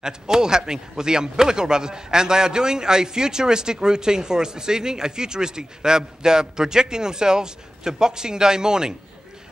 That's all happening with the Umbilical Brothers, and they are doing a futuristic routine for us this evening. A futuristic, they are, they are projecting themselves to Boxing Day morning,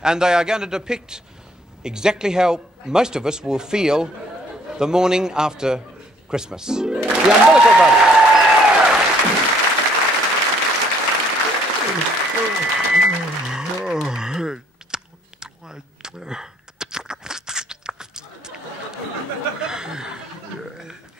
and they are going to depict exactly how most of us will feel the morning after Christmas. The Umbilical Brothers. Oh,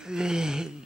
Uh-oh.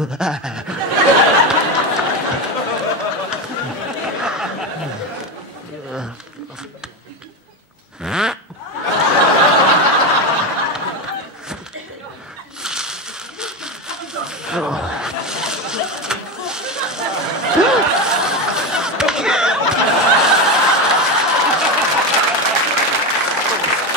Huh?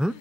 Yeah.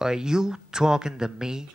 Are you talking to me?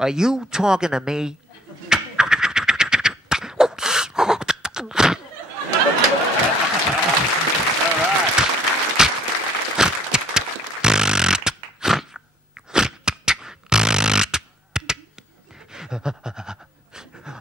Are you talking to me?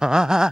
I.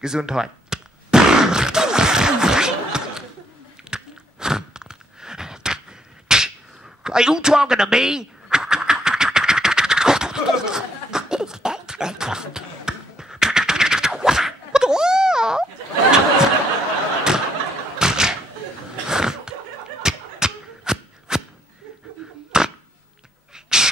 Gesundheit. Are you talking to me?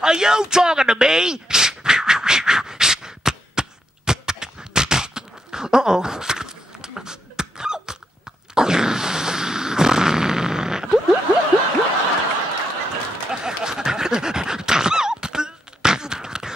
Are you talking to me? Uh oh.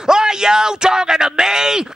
Are you talking to me?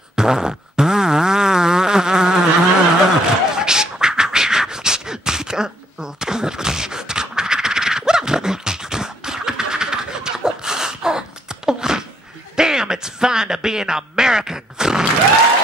Fun to be an American.